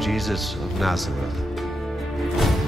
Jesus of Nazareth.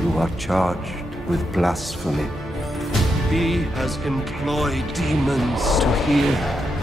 You are charged with blasphemy. He has employed demons to heal.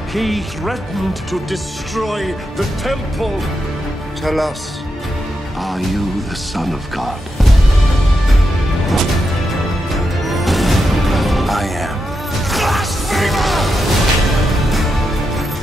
He threatened to destroy the temple. Tell us, Are you the Son of God? I am.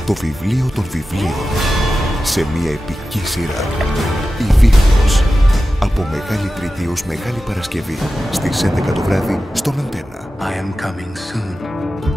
Το βιβλίο των βιβλίων Σε μια επική σειρά. Η Βίβλος. Από Μεγάλη Τρίτη ως Μεγάλη Παρασκευή στις 11 το βράδυ στον Αντένα. I am coming soon.